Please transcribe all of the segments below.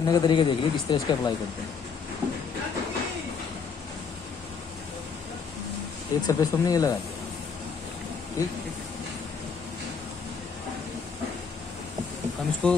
करने का तरीका देखिए किस तरह इसके अप्लाई करते हैं। एक सरफेस हमने ये लगा दिया। ठीक? हम इसको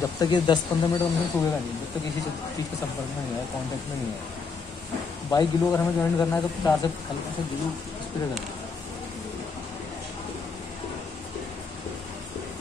जब तक ये 10-15 मिनट हमसे सूखेगा नहीं, जब तक किसी चीज़ के संपर्क में नहीं आया कांटेक्ट में नहीं आया। बाईस किलो अगर हमें ज्वाइन करना है तो चार से हल्का से ग्लू स्प्रे करना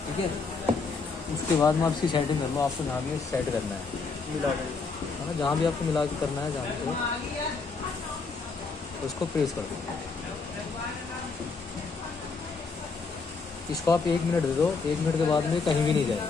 ठीक है? उसके बाद में आप इसकी सेटिंग कर लो आपको जहाँ भी सेट करना है। मिला है ना जहाँ भी आपको मिला के करना है जहाँ तो उसको प्रेस कर दो। इसको आप एक मिनट दे दो एक मिनट के बाद में कहीं भी नहीं जाएगा।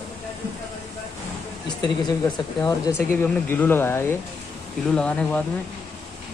इस तरीके से भी कर सकते हैं और जैसे कि अभी हमने गिलू लगाया ये गिलू लगाने के बाद में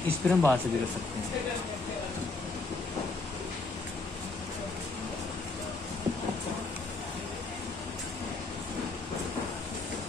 इस पर हम बाहर से भी कर सकते हैं।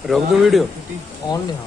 रोक दो वीडियो। ऑनली हाँ।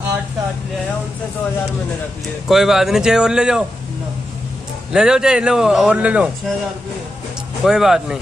आठ आठ ले आया उनसे दो हज़ार मैंने रख लिए। कोई बात नहीं चाहिए और ले जाओ। ना। ले जाओ चाहिए लो और ले लो। छह हज़ार कोई बात नहीं।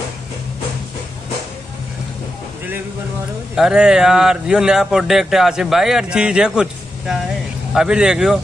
जलेबी बनवा रहे हो अरे यार यो नया प्रोडक्ट है आसिफ भाई हर चीज़ है? कुछ। क्या है? अभी देखियो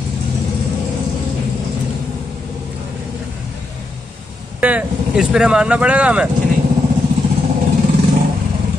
स्प्रे मारना पड़ेगा हमें? नहीं?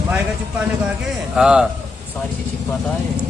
भाई का चिपकाने का के? हाँ। सारी चीज़ चिपकाता है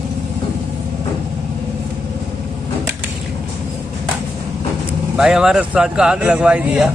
भाई हमारे उस्ताद का हाथ लगवा ही दिया।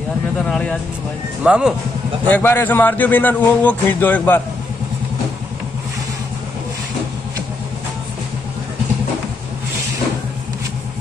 यार मैं तो नाड़ी आदमी भाई। मामू एक बार ऐसे मार दियो बिना वो वो खींच दो एक बार।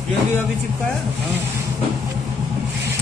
ये भी अभी चिपकाया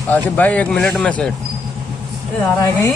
आसिफ भाई एक मिनट में सेट आ रहा है कहीं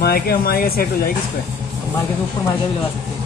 मायके मायके सेट हो जाएगी इस पर मायके के ऊपर मायका भी लगा सकते हैं।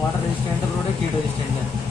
वाटर रेजिस्टेंट रोड है कीट रेजिस्टेंट है।